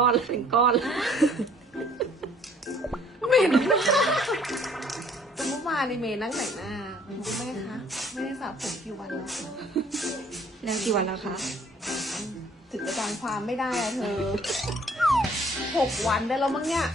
ก้อนเป็นก้อนเหม็นมากจะเมื่อวานในเมย์นั่งแต่งหน้าบอกแม่คะไม่ได้สระผมกี่วันแล้วคะแล้วกี่วันแล้วคะถึงจะจำความไม่ได้อะเธอหกวันได้แล้วมั้งเนี่ย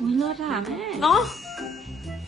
อุ้ยเลิศอะแม่เนาะ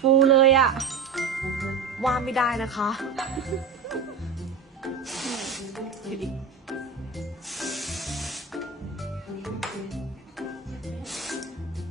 ฟูเลยอะ ว่าไม่ได้นะคะ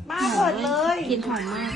มาเปิดเลยกลินหอมมาก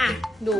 อะ ดู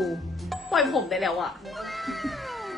ปล่อยผมได้แล้วอะ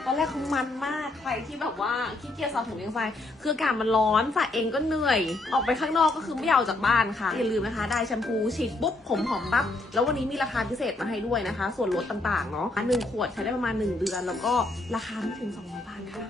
ตอนแรกเขามันมาก ใครที่แบบว่าขี้เกียจสระผมเองไฟคืออากาศมันร้อนสระเองก็เหนื่อย ออกไปข้างนอกก็คือไม่อยากออกจากบ้านค่ะ อย่าลืมนะคะ ได้แชมพูฉีดปุ๊บผมหอมปั๊บ แล้ววันนี้มีราคาพิเศษมาให้ด้วยนะคะ ส่วนลดต่างๆเนาะหนึ่งขวดใช้ได้ประมาณ 1 เดือน แล้วก็ราคาไม่ถึง200บาทค่ะ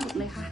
หมดเลยค่ะ